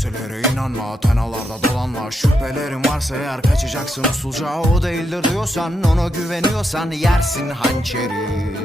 Kimselere inanma tenalarda dolanma. Şüphelerin varsa eğer kaçacaksın usulca. O değildir diyorsan ona güveniyorsan yersin hançeri.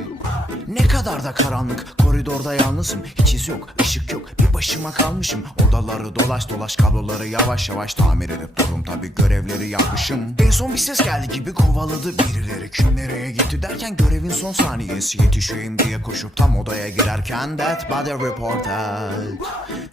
Ne kadar da karanlık koridorda yalnızım. Hiç iz yok ışık yok bir başıma kalmışım. Odaları dolaş dolaş kabloları yavaş yavaş tamir edip durum tabi görevleri yapmışım. En son bir ses geldi gibi kovaladı birileri. Kim nereye gitti derken görevin son saniyesi. Yetişeyim diye koşup tam odaya girerken That body reporter.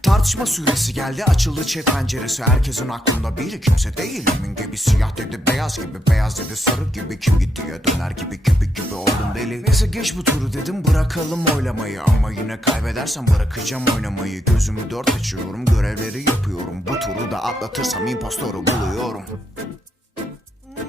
Tartışma süresi geldi açıldı chat penceresi Herkesin aklında biri kimse değil. Emin gibi siyah dedi beyaz gibi Beyaz dedi sarı gibi. Kim gittiye döner gibi Gibi gibi oldum deli. Neyse geç bu turu dedim bırakalım oylamayı Ama yine kaybedersem bırakacağım oynamayı. Gözümü dört açıyorum görevleri yapıyorum. Bu turu da atlatırsam impostoru buluyorum.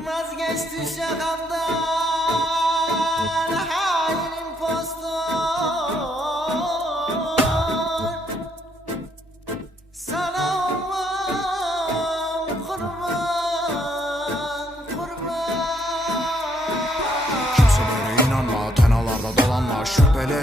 Vazgeçti şakamdan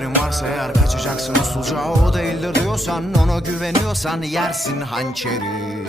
Şüphelerin varsa eğer kaçacaksın usulca. O değildir diyorsan ona güveniyorsan yersin hançeri.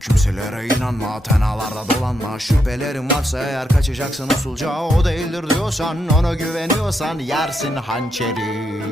Kimselere inanma tenalarda dolanma. Şüphelerin varsa eğer kaçacaksın usulca. O değildir diyorsan ona güveniyorsan yersin hançeri.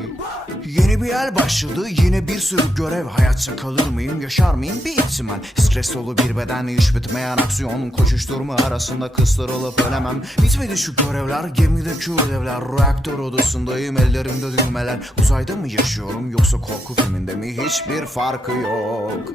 Yeni bir yer başladı yine bir sürü görev. Hayatta kalır mıyım yaşar mıyım? Bir ihtimal. Stres dolu bir beden iş bitmeyen aksiyon. Koşuşturma arasında kıstırılıp ölemem. Bitmedi şu görevler gemideki ödevler. Reaktör odasındayım ellerimde düğmeler. Uzayda mı yaşıyorum yoksa korku filminde mi? Hiçbir farkı yok.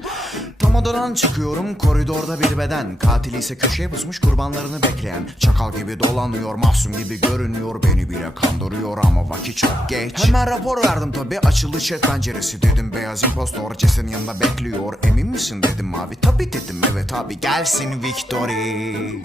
Tam odadan çıkıyorum. Koridorda bir beden. Katil ise köşeye pusmuş kurbanlarını bekleyen. Çakal gibi dolanıyor mahzun gibi görünüyor. Beni bile kandırıyor ama vakit çok geç. Hemen rapor verdim tabi açıldı chat penceresi Dedim. Beyaz impostor cesenin yanında bekliyor. Emin misin dedim. Mavi tabi dedim. Evet abi gelsin Victory.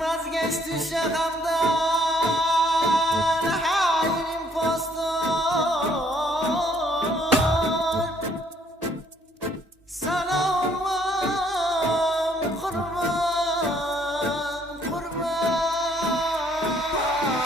Vazgeçti şakamdan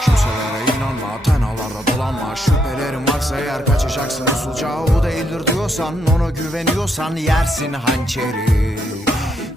Kimselere inanma tenalarda dolanma. Şüphelerin varsa eğer kaçacaksın. Usulca O değildir diyorsan ona güveniyorsan yersin hançeri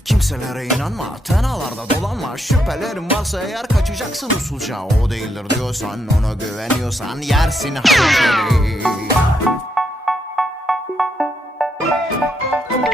Kimselere inanma tenalarda dolanma. Şüphelerin varsa eğer kaçacaksın usulca. O değildir diyorsan ona güveniyorsan yersin hançeri